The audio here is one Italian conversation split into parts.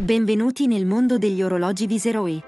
Benvenuti nel mondo degli orologi Viseroi.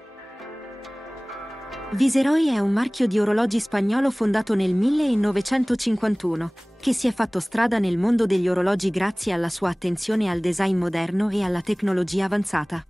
Viseroi è un marchio di orologi spagnolo fondato nel 1951, che si è fatto strada nel mondo degli orologi grazie alla sua attenzione al design moderno e alla tecnologia avanzata.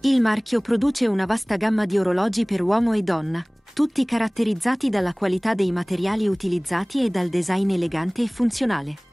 Il marchio produce una vasta gamma di orologi per uomo e donna, tutti caratterizzati dalla qualità dei materiali utilizzati e dal design elegante e funzionale.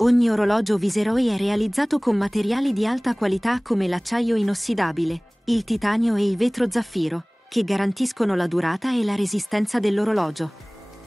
Ogni orologio Viseroi è realizzato con materiali di alta qualità come l'acciaio inossidabile, il titanio e il vetro zaffiro, che garantiscono la durata e la resistenza dell'orologio.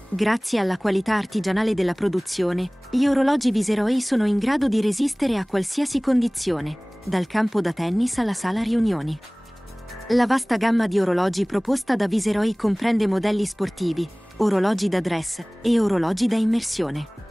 Grazie alla qualità artigianale della produzione, gli orologi Viseroi sono in grado di resistere a qualsiasi condizione, dal campo da tennis alla sala riunioni. La vasta gamma di orologi proposta da Viseroi comprende modelli sportivi, orologi da dress e orologi da immersione.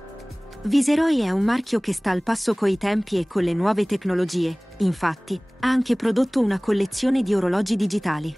Viseroi è un marchio che sta al passo coi tempi e con le nuove tecnologie, infatti, ha anche prodotto una collezione di orologi digitali.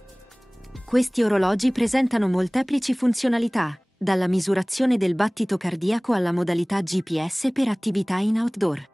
Questi orologi presentano molteplici funzionalità, dalla misurazione del battito cardiaco alla modalità GPS per attività in outdoor.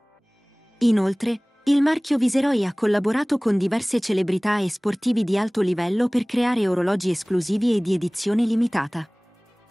Inoltre, il marchio Viseroi ha collaborato con diverse celebrità e sportivi di alto livello per creare orologi esclusivi e di edizione limitata.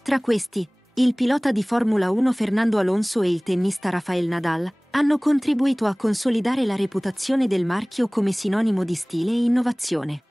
Tra questi, il pilota di Formula 1 Fernando Alonso e il tennista Rafael Nadal hanno contribuito a consolidare la reputazione del marchio come sinonimo di stile e innovazione.